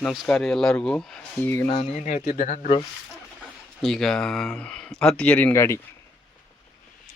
ನಮಸ್ಕಾರ ಎಲ್ಲರಿಗೂ. ಈಗ ನಾನು ಏನು ಹೇಳ್ತಿದ್ದೇನೆಂದ್ರು, ಈಗ ಹತ್ತು ಗೇರಿನ ಗಾಡಿ.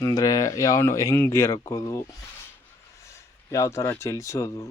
ಅಂದರೆ ಯಾವನು ಹೆಂಗೆ ಗೇರ್ ಯಾವ ಥರ ಚಲಿಸೋದು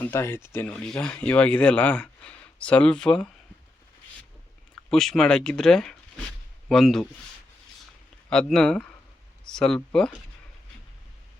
ಅಂತ ಹೇಳ್ತಿದ್ದೆ ನೋಡಿ. ಈಗ ಇವಾಗ ಇದೆಯಲ್ಲ ಸ್ವಲ್ಪ ಪುಷ್ ಮಾಡಾಕಿದ್ರೆ ಒಂದು. ಅದನ್ನ ಸ್ವಲ್ಪ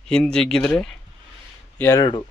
ಹಿಂದೆ ಜಗ್ಗಿದ್ರೆ ಎರಡು.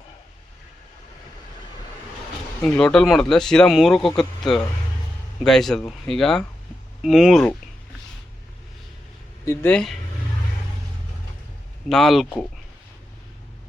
ಹಿಂಗೆ ಲೋಟಲ್ ಮಾಡಿದ್ಲೆ ಸೀದಾ ಮೂರಕ್ಕೆ ಹೋಗತ್ತೆ ಅದು. ಈಗ ಮೂರು. ಇದ್ದೇ ನಾಲ್ಕು.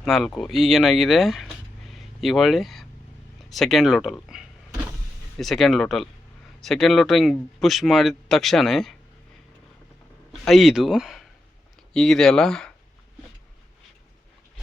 ನಾಲ್ಕು. ಈಗೇನಾಗಿದೆ ಈಗ ಹೊಳ್ಳಿ ಸೆಕೆಂಡ್ ಲೋಟಲ್ ಈ ಸೆಕೆಂಡ್ ಲೋಟಲ್ ಸೆಕೆಂಡ್ ಲೋಟಲ್ ಹಿಂಗೆ ಪುಷ್ ಮಾಡಿದ ತಕ್ಷಣ ಐದು. ಈಗಿದೆಯಲ್ಲ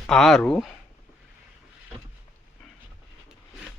ಆರು.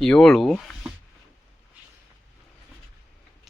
ಏಳು,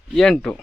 ಎಂಟು.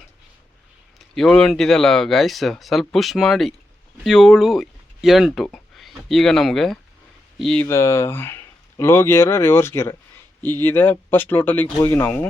ಏಳು ಎಂಟಿದೆಯಲ್ಲ ಗಾಯ್ಸ್ ಸ್ವಲ್ಪ ಪುಷ್ ಮಾಡಿ. ಏಳು, ಎಂಟು. ಈಗ ನಮಗೆ ಈಗ ಲೋ ಗೇರ್ ರಿವರ್ಸ್ ಗಿಯರ್ ಈಗಿದೆ ಫಸ್ಟ್ ಲೋಟಲಿಗೆ ಹೋಗಿ ನಾವು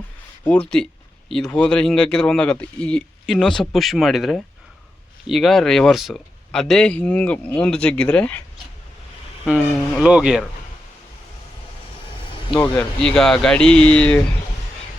ಪೂರ್ತಿ ಇದು ಹೋದರೆ ಹಿಂಗೆ ಹಾಕಿದ್ರೆ ಒಂದಾಗತ್ತೆ ಈಗ ಇನ್ನೊಂದು ಸ್ವಲ್ಪ ಪುಷ್ ಮಾಡಿದರೆ ಈಗ ರಿವರ್ಸು ಅದೇ ಹಿಂಗೆ ಮುಂದೆ ಜಗ್ಗಿದ್ರೆ ಲೋ ಗೇರ್ ಲೋ ಗೇರ್ ಈಗ ಗಾಡಿ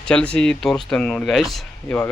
ಚಲಿಸಿ ತೋರಿಸ್ತೇನೆ ನೋಡಿ ಗಾಯ್ಸ್ ಇವಾಗ.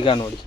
ಈಗ ನೋಡಿ.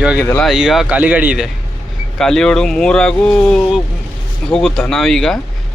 ಇವಾಗಿದೆಯಲ್ಲ ಈಗ ಖಾಲಿ ಗಾಡಿ ಇದೆ. ಖಾಲಿ ಹೊಡು ಮೂರಾಗೂ ಹೋಗುತ್ತಾ? ನಾವೀಗ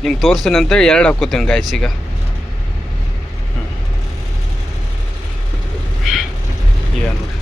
ನಿಮ್ಗೆ ತೋರಿಸ್ತೀನಿ ಅಂತೇಳಿ ಎರಡು ಹಾಕೋತೀನಿ ಗಾಯ್ಸ್ ಈಗ. ಈಗ ನೋಡಿ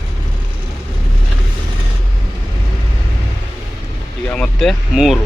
ಈಗ ಮತ್ತೆ ಮೂರು.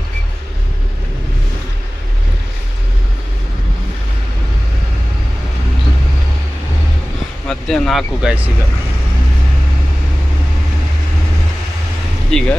ಮತ್ತೆ ನಾಲ್ಕು ಗಾಯ್ಸ್ ಈಗ. ಈಗ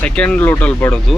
ಸೆಕೆಂಡ್ ಲೋಟಲ್ ಬಡೋದು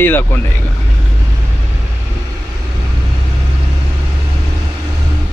ಐದು ಹಾಕೊಂಡೆ ಈಗ.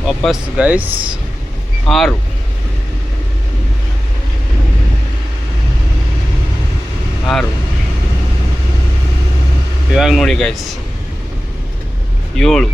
ವಾಪಸ್ ಗೈಸ್ ಆರು. ಇವಾಗ ನೋಡಿ ಗೈಸ್ ಏಳು.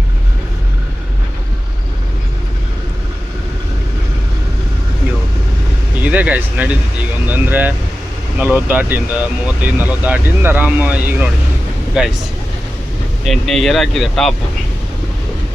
ಏಳು. ಇದೆ ಗಾಯ್ಸ್ ನಡೀತೈತಿ ಈಗ ಒಂದು ಅಂದರೆ ನಲ್ವತ್ತು ದಾಟಿಂದ ಮೂವತ್ತೈದು, ನಲ್ವತ್ತು ದಾಟಿಂದ ಆರಾಮ ಈಗ ನೋಡಿ. ಗೈಸ್ ಎಂಟನೇ ಗೇರ್ ಹಾಕಿದೆ ಟಾಪು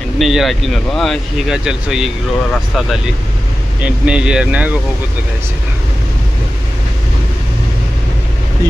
ಎಂಟನೇ ಗೇರ್ ಹಾಕಿನಲ್ವ ಈಗ ಚಲಿಸೋ ಈಗ ರಸ್ತಾದಲ್ಲಿ ಎಂಟನೇ ಗೇರ್ನಾಗ ಹೋಗುತ್ತೆ ಗೈಸ್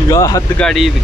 ಈಗ ಹತ್ತು ಗಾಡಿ ಇದು.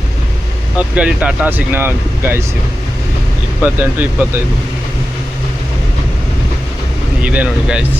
ಹತ್ತು ಗಾಡಿ ಟಾಟಾ ಸಿಗ್ನಾ ಗಾಯಿಸಿ. ಇಪ್ಪತ್ತೆಂಟು ಇಪ್ಪತ್ತೈದು ಇದೆ ನೋಡಿ ಗಾಯ್ಸ್